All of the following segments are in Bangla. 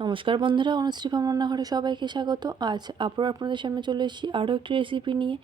নমস্কার বন্ধুরা, অনুশ্রী রান্নাঘরে সবাইকে স্বাগত। আজ আপুর আপনাদের সামনে চলে এসেছি আরও একটি রেসিপি নিয়ে।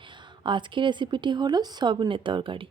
আজকের রেসিপিটি হলো সবিনের তরকারি।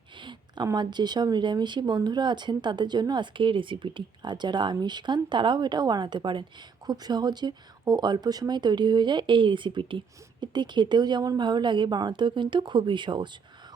আমার যেসব নিরামিষী বন্ধুরা আছেন, তাদের জন্য আজকে এই রেসিপিটি আর যারা আমিষ খান, তারাও এটাও বানাতে পারেন। খুব সহজে ও অল্প সময়ে তৈরি হয়ে যায় এই রেসিপিটি এতে খেতেও যেমন ভালো লাগে, বানাতেও কিন্তু খুবই সহজ।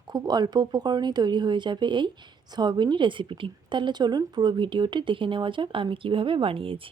খুব অল্প উপকরণেই তৈরি হয়ে যাবে এই সয়াবিনই রেসিপিটি। তাহলে চলুন পুরো ভিডিওটি দেখে নেওয়া যাক আমি কীভাবে বানিয়েছি।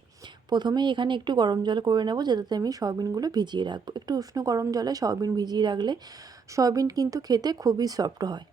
প্রথমেই এখানে একটু গরম জল করে নেব যাতে আমি সয়াবিনগুলো ভিজিয়ে রাখব। একটু উষ্ণ গরম জলে সয়াবিন ভিজিয়ে রাখলে সয়াবিন কিন্তু খেতে খুবই সফট হয়।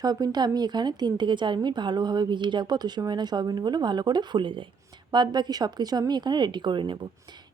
সয়াবিনটা আমি এখানে তিন থেকে চার মিনিট ভালোভাবে ভিজিয়ে রাখব, অত সময় না সয়াবিনগুলো ভালো করে ফুলে যায়। বাদ বাকি সব কিছু আমি এখানে রেডি করে নেব।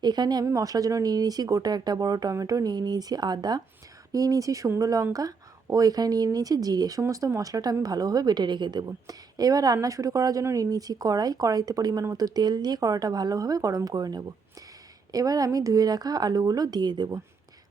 এখানে আমি মশলার জন্য নিয়ে নিয়েছি গোটা একটা বড় টমেটো, নিয়ে নিয়েছি আদা, নিয়ে নিয়েছি শুকনো লঙ্কা ও এখানে নিয়ে নিয়েছি জিরে। সমস্ত মশলাটা আমি ভালোভাবে বেটে রেখে দেবো। এবার রান্না শুরু করার জন্য নিয়ে নিয়েছি কড়াই। কড়াইতে পরিমাণ মতো তেল দিয়ে কড়াটা ভালোভাবে গরম করে নেব। এবার আমি ধুয়ে রাখা আলুগুলো দিয়ে দেব।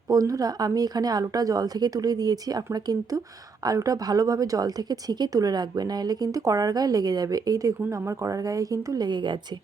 বন্ধুরা, আমি এখানে আলুটা জল থেকে তুলে দিয়েছি। আপনারা কিন্তু আলুটা ভালোভাবে জল থেকে ছিঁকে তুলে রাখবেন। নাহলে কিন্তু কড়ার গায়ে লেগে যাবে। এই দেখুন, আমার কড়ার গায়ে কিন্তু লেগে গেছে।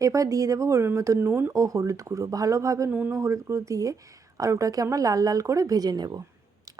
এবার দিয়ে দেবো পরিমাণ মতো নুন ও হলুদ গুঁড়ো। ভালোভাবে নুন ও হলুদ গুঁড়ো দিয়ে আলুটাকে আমরা লাল লাল করে ভেজে নেব।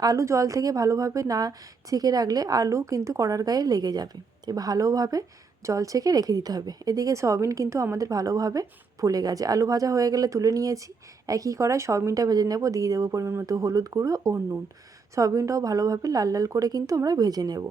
আলু জল থেকে ভালোভাবে না ছেঁকে রাখলে আলু কিন্তু কড়ার গায়ে লেগে যাবে। ভালোভাবে জল ছেঁকে রেখে দিতে হবে। এদিকে সয়াবিন কিন্তু আমাদের ভালোভাবে ফুলে গেছে। আলু ভাজা হয়ে গেলে তুলে নিয়েছি। একই কড়াই সয়াবিনটা ভেজে নেব। দিয়ে দেবো পরিমাণ মতো হলুদ গুঁড়ো ও নুন। সয়াবিনটাও ভালোভাবে লাল লাল করে কিন্তু আমরা ভেজে নেব।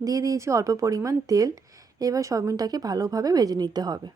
দিয়ে দিয়েছি অল্প পরিমাণ তেল। এবার সয়াবিনটাকে ভালোভাবে ভেজে নিতে হবে।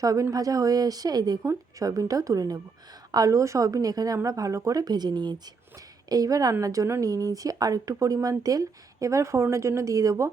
সয়াবিন ভাজা হয়ে এসছে। এই দেখুন, সয়াবিনটাও তুলে নেব। আলু ও সয়াবিন এখানে আমরা ভালো করে ভেজে নিয়েছি। এইবার রান্নার জন্য নিয়ে নিয়েছি আর একটু পরিমাণ তেল। এবার ফোড়নের জন্য দিয়ে দেবো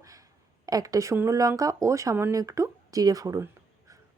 একটা শুকনো লঙ্কা ও সামান্য একটু জিরে ফোড়ন।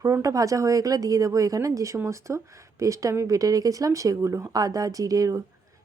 ফোড়নটা ভাজা হয়ে গেলে দিয়ে দেবো এখানে যে সমস্ত পেস্টটা আমি বেটে রেখেছিলাম সেগুলো। আদা, জিরে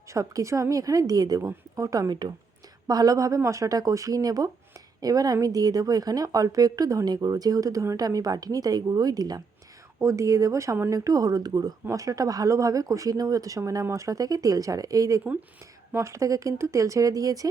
সব কিছু আমি এখানে দিয়ে দেব ও টমেটো। ভালোভাবে মশলাটা কষিয়ে নেব। এবার আমি দিয়ে দেবো এখানে অল্প একটু ধনে গুঁড়ো। যেহেতু ধনেটা আমি বাটিনি, তাই গুঁড়োই দিলাম। ও দিয়ে দেবো সামান্য একটু হলুদ গুঁড়ো। মশলাটা ভালোভাবে কষিয়ে নেব যত সময় না মশলা থেকে তেল ছাড়ে। এই দেখুন, মশলা থেকে কিন্তু তেল ছেড়ে দিয়েছে।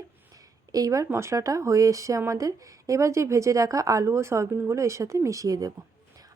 এইবার মশলাটা হয়ে এসছে আমাদের। এবার যে ভেজে রাখা আলু ও সয়াবিনগুলো এর সাথে মিশিয়ে দেব।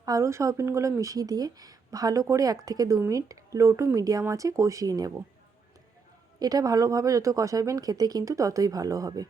আলু সয়াবিনগুলো মিশিয়ে দিয়ে ভালো করে এক থেকে দু মিনিট লো টু মিডিয়াম আছে কষিয়ে নেব। এটা ভালোভাবে যত কষাবেন খেতে কিন্তু ততই ভালো হবে।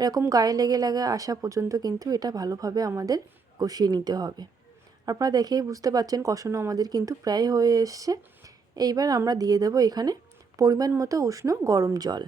এরকম গায়ে লেগে লাগে আসা পর্যন্ত কিন্তু এটা ভালোভাবে আমাদের কষিয়ে নিতে হবে। আপনারা দেখেই বুঝতে পারছেন কষানো আমাদের কিন্তু প্রায় হয়ে এসছে। এইবার আমরা দিয়ে দেব এখানে পরিমাণ মতো উষ্ণ গরম জল।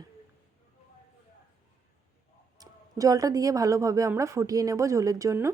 জলটা দিয়ে ভালোভাবে আমরা ফুটিয়ে নেব ঝোলের জন্য।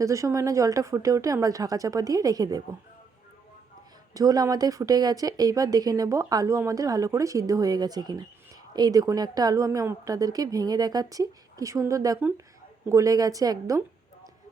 যত সময় না জলটা ফুটে ওঠে, আমরা ঢাকা চাপা দিয়ে রেখে দেব। ঝোল আমাদের ফুটে গেছে, এইবার দেখে নেব আলু আমাদের ভালো করে সিদ্ধ হয়ে গেছে কিনা। এই দেখুন, একটা আলু আমি আপনাদেরকে ভেঙে দেখাচ্ছি। কি সুন্দর দেখুন, গলে গেছে একদম।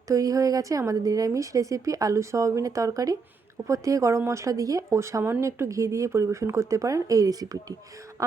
তৈরি হয়ে গেছে আমাদের নিরামিষ রেসিপি আলু সয়াবিনের তরকারি। উপর থেকে গরম মশলা দিয়ে ও সামান্য একটু ঘি দিয়ে পরিবেশন করতে পারেন এই রেসিপিটি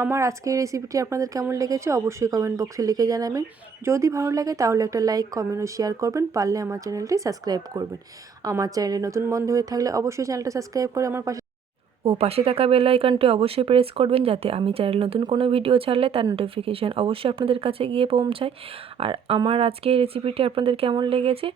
আমার আজকের রেসিপিটি আপনাদের কেমন লেগেছে অবশ্যই কমেন্ট বক্সে লিখে জানাবেন। যদি ভালো লাগে তাহলে একটা লাইক কমেন্ট ও শেয়ার করবেন, পারলে আমার চ্যানেলটি সাবস্ক্রাইব করবেন। আমার চ্যানেলে নতুন বন্ধু হয়ে থাকলে অবশ্যই চ্যানেলটা সাবস্ক্রাইব করে আমার পাশে ও পাশে থাকা বেল আইকনটি অবশ্যই প্রেস করবেন যাতে আমি চ্যানেল নতুন কোনো ভিডিও ছাড়লে তার নোটিফিকেশান অবশ্যই আপনাদের কাছে গিয়ে পৌঁছায়। আর আমার আজকে এই রেসিপিটি আপনাদের কেমন লেগেছে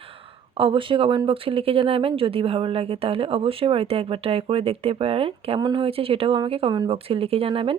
অবশ্যই কমেন্ট বক্সে লিখে জানাবেন। যদি ভালো লাগে তাহলে অবশ্যই বাড়িতে একবার ট্রাই করে দেখতে পারেন। কেমন হয়েছে সেটাও আমাকে কমেন্ট বক্সে লিখে জানাবেন।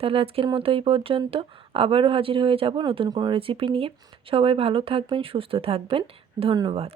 তাহলে আজকের মতো এই পর্যন্ত। আবারও হাজির হয়ে যাব নতুন কোনো রেসিপি নিয়ে। সবাই ভালো থাকবেন, সুস্থ থাকবেন। ধন্যবাদ।